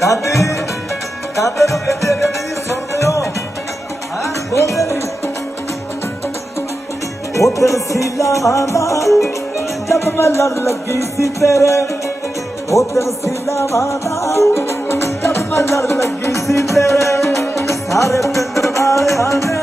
ਦਾਦੇ ਦਾਦੇ ਨੂੰ ਕਹਿੰਦੇ ਕਹਿੰਦੇ ਸੁਣਦੇ ਹੋ। ਹਾਂ? ਬੋਲਦੇ ਨਹੀਂ। ਉਹ ਦਿਲ ਸੀ ਲਾਵਾਂਦਾ ਜਦ ਮੈਂ ਲੜ ਲੱਗੀ ਸੀ ਤੇਰੇ। ਉਹ ਦਿਲ ਸੀ ਲਾਵਾਂਦਾ ਜਦ ਮੈਂ ਲੜ ਲੱਗੀ ਸੀ ਤੇਰੇ। ਸਾਰੇ ਪਿੰਡ ਵਾਲਿਆਂ ਨੇ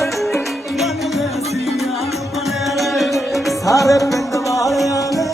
ਮੰਨ ਸੀ ਆਪਣੇ ਸਾਰੇ ਪਿੰਡ ਵਾਲਿਆਂ ਨੇ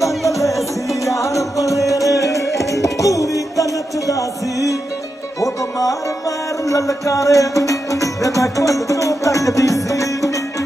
ਮੰਨ ਸੀ ਯਾਰ ਲਲਕਾਰੇ ਤੇ ਮੈਂ ਕੋਲ ਤੋਂ ਤੱਕਦੀ ਸੀ।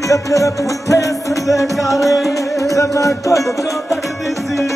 ਤੇ ਤੇਰੇ ਪੁੱਠੇ ਸਿੱਧੇ ਕਾਰੇ। ਤੇ ਮੈਂ ਕੋਲ ਤੋਂ ਤੱਕਦੀ ਸੀ।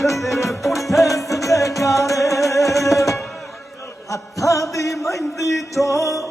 ਤੇ ਤੇਰੇ ਪੁੱਠੇ ਸਿੱਧੇ ਕਾਰੇ। ਹੱਥਾਂ ਦੀ ਮਹਿੰਦੀ ਚੋਂ,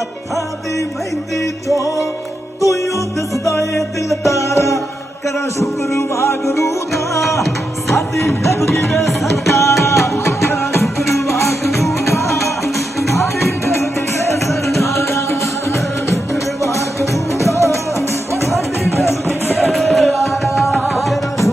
ਹੱਥਾਂ ਦੀ ਮਹਿੰਦੀ ਚੋਂ ਤੂੰ ਹੀ ਓ ਦਿਸਦਾ ਏ ਦਿਲਦਾਰਾ। ਕਰਾਂ ਸ਼ੁਕਰ ਵਾਗਰੂ ਦਾ ਸਾਡੀ ਨਿਭਗੀ ਵੇ ਸਰਦਾਰਾ